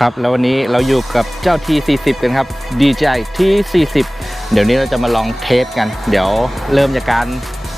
ครับ แล้ววันนี้เราอยู่กับเจ้า T40 กันครับ DJI T40 เดี๋ยวนี้เราจะมาลองเทสกัน เดี๋ยวเริ่มจากการ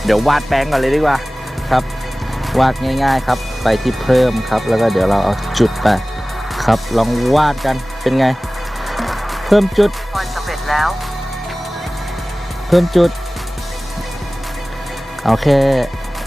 เดี๋ยววาดแป้งก่อนเลยดีกว่าครับ วาดง่าย ๆ ครับ ไปที่เพิ่มครับ แล้วก็เดี๋ยวเราเอาจุดไปครับ ลองวาดกันเป็นไง เพิ่มจุดพรสำเร็จแล้ว เพิ่มจุดเอาแค่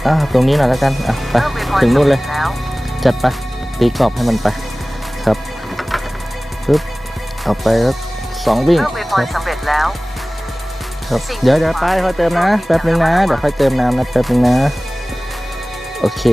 อ่าตรงนี้หน่อยแล้วกันอะไปเพิ่มเวพรถึงนู่นเลยสำร็จแล้วจัดไปตีกรอบให้มันไปครับ ปึ๊บเอาไปแล้วสองวิ่งเพิ่มเวพครรับสำเร็จแล้ว ครับสิ่งเดี๋ยวเดี๋ยวไปค่อยเติมนะแป๊บนึงนะเดี๋ยวค่อยเติมน้ำนะแป๊บนึงนะ โอเค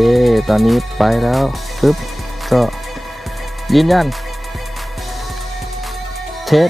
ตอนนี้ไปแล้วปึ๊บก็ยืนยัน เทส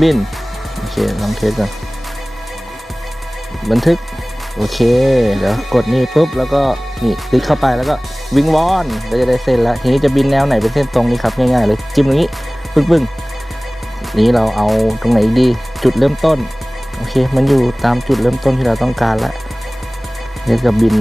บิน โอเค ลองเทสก่อนบันทึก โอเค เดี๋ยวกดนี่ปุ๊บแล้วก็นี่ติ๊กเข้าไปแล้วก็วิงวอนก็จะได้เส้นแล้ว ทีนี้จะบินแนวไหนเป็นเส้นตรงนี้ครับง่ายๆเลยจิ้มตรงนี้ ปึ้งปึ้งนี้เราเอาตรงไหนดีจุดเริ่มต้น โอเค มันอยู่ตามจุดเริ่มต้นที่เราต้องการแล้วนี่จะบิน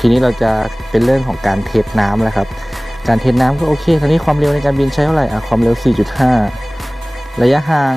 ทีนี้เราจะเป็นเรื่องของการเทสน้ำแล้วครับ การเทสน้ำก็โอเคตอนนี้ความเร็วในการบินใช้เท่าไหร่อะความเร็ว 4.5 ระยะห่าง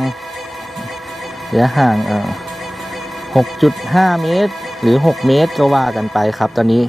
ระยะห่างเอ่อ6.5 เมตร หรือ 6 เมตรก็ว่ากันไปครับ ตอนนี้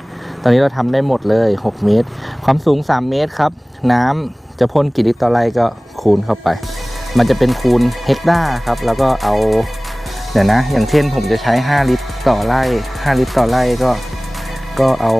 ตอนนี้เราทำได้หมดเลย 6 เมตร ความสูง 3 เมตรครับ น้ำจะพ่นกี่ลิตรต่อไรก็ คูณเข้าไป มันจะเป็นคูณเฮกตาร์ครับ แล้วก็เอาเดี๋ยวนะ อย่างเช่นผมจะใช้ 5 ลิตรต่อไร่ 5 ลิตรต่อไร่ก็ก็เอา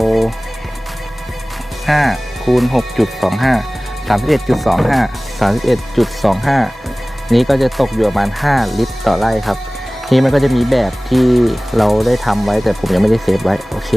5 คูณ 6.25 31.25 31.25 นี้ก็จะตกอยู่ประมาณ 5 ลิตรต่อไร่ครับทีนี้มันก็จะมีแบบที่เราได้ทำไว้แต่ผมยังไม่ได้เซฟไว้ โอเค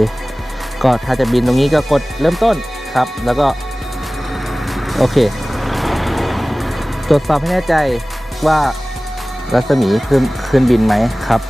ก็ถ้าจะบินตรงนี้ก็กดเริ่มต้นครับ แล้วก็ โอเค ตรวจสอบให้แน่ใจว่ารัศมีขึ้นขึ้นบินไหมครับ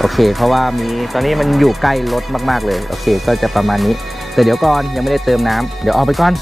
โอเค เพราะว่ามีตอนนี้มันอยู่ใกล้รถมากๆเลย โอเค ก็จะประมาณนี้ แต่เดี๋ยวก่อนยังไม่ได้เติมน้ำเดี๋ยวเอาไปก่อน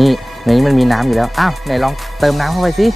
นี่ในนี้มันมีน้ำอยู่แล้วอ้าวไหนลองเติมน้ำเข้าไปสิ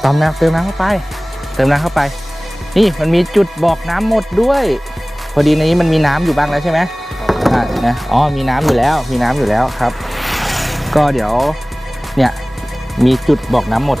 เติมน้ำเติมน้ำเข้าไป เติมน้ำเข้าไป นี่มันมีจุดบอกน้ำหมดด้วย พอดีในนี้มันมีน้ำอยู่บ้างแล้วใช่ไหมอ่านะอ๋อมีน้ำอยู่แล้วมีน้ำอยู่แล้วครับ ก็เดี๋ยวเนี่ย มีจุดบอกน้ำหมด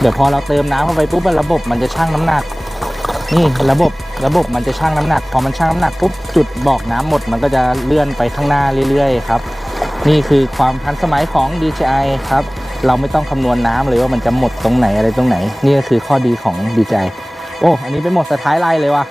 เดี๋ยวพอเราเติมน้ำเข้าไปปุ๊บระบบมันจะชั่งน้ำหนัก นี่ระบบระบบมันจะชั่งน้ำหนัก พอมันชั่งน้ำหนักปุ๊บจุดบอกน้ำหมด มันก็จะเลื่อนไปข้างหน้าเรื่อยๆครับนี่คือความทันสมัยของ DJI ครับ เราไม่ต้องคำนวณน้ำเลยว่ามันจะหมดตรงไหนอะไรตรงไหน นี่ก็คือข้อดีของ DJI โอ้ อันนี้เป็นหมดสท้ายไล่เลยว่ะ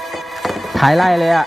ท้ายไล่เลยอะ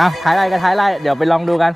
อ้าวท้ายไล่ก็ท้ายไล่เดี๋ยวไปลองดูกัน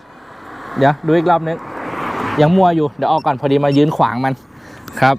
เดี๋ยวดูอีกรอบนึง ยังมัวอยู่ เดี๋ยวออกก่อนพอดีมายืนขวางมันครับ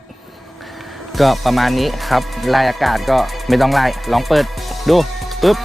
ก็ประมาณนี้ครับไล่อากาศก็ไม่ต้องไล่ลองเปิดดูปึ๊บ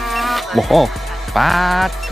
โอ้โหปาดโท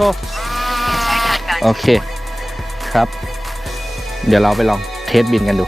ใช้งานกโอเคครับ เดี๋ยวเราไปลองเทสบินกันดู